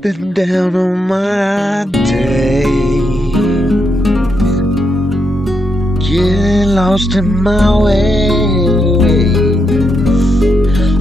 been down on my day. Getting lost in my way.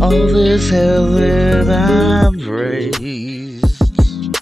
All this hell that I've raised.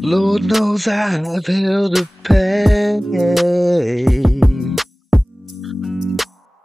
Lord knows I've held to pay.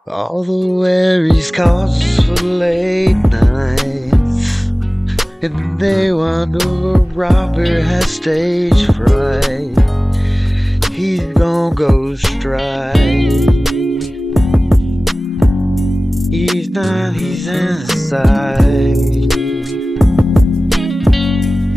All the worries costs for late nights. And they wonder Robert has stage fright. He's gonna go strike. He's not, he's inside.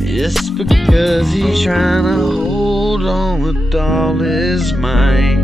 It's because he's trying to hold on with all his might.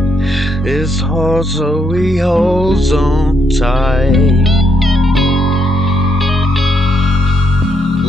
It's hard, so he holds on tight.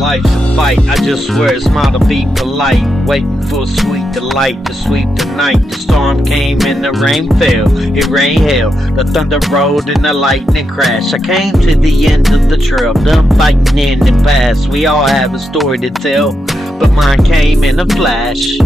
Life's a fight, I just swear it's smile to be polite. Waiting for a sweet delight to sweep the night. The storm came and the rain fell. It rained hell. The thunder rolled and the lightning crashed. I came to the end of the trail, done fighting in the past. We all have a story to tell, but mine came in a flash.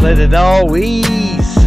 Let it all ease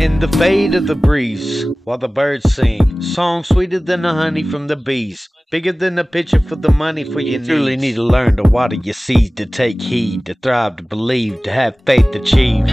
in the fade of the breeze while the birds sing. Song sweeter than the honey from the bees. Bigger than the pitcher for the money for your You truly need to learn to water your seeds, to take heed, to thrive, to believe, to have faith, to achieve.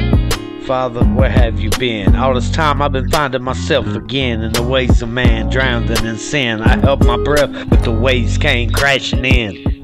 Father, where have you been? All this time I've been finding myself again in the ways of man, drowning in sin. I held my breath, but the waves came crashing in.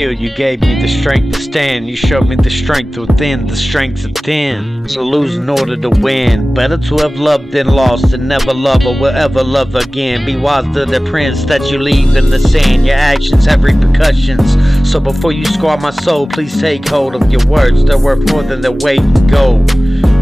Still, you gave me the strength to stand. You showed me the strength within, the strength within. To lose in order to win. Better to have loved than lost, and never love or will ever love again. Be wise to the prints that you leave in the sand. Your actions have repercussions. So before you scar my soul, please take hold of your words. They're worth more than their weight in gold.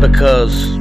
Because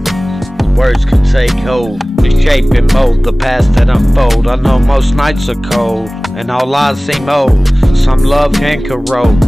words can take hold to shape and mold the past that unfold. I know most nights are cold, and all lies seem old. Some love can corrode,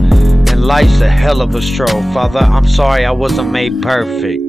and life's a hell of a stroll. Father, I'm sorry I wasn't made perfect.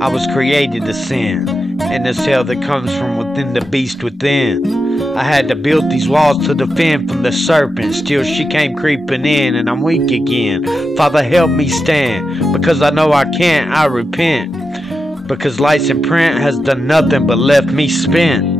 I was created to sin, and this hell that comes from within the beast within. I had to build these walls to defend from the serpent. Still, she came creeping in, and I'm weak again. Father, help me stand, because I know I can't. I repent, because life's imprint has done nothing but left me spent.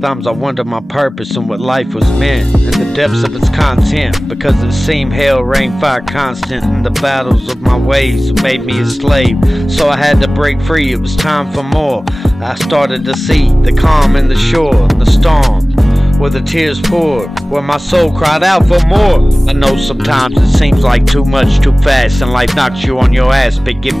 Sometimes I wonder my purpose and what life was meant, and the depths of its content. Because it seemed hell, rain, fire constant, and the battles of my ways made me a slave. So I had to break free, it was time for more. I started to see the calm in the shore, the storm. Where the tears poured, where my soul cried out for more. I know sometimes it seems like too much, too fast, and life knocks you on your ass. But get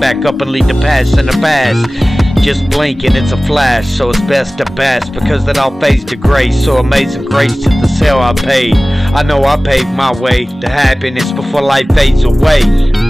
back up and lead the past in the past. Just blink and it's a flash, so it's best to pass because that all fades to grace. So amazing grace to the sale I paid. I know I paved my way to happiness before life fades away.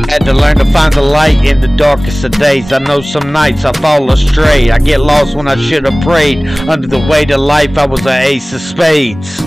Had to learn to find the light in the darkest of days. I know some nights I fall astray. I get lost when I should have prayed. Under the weight of life, I was an ace of spades.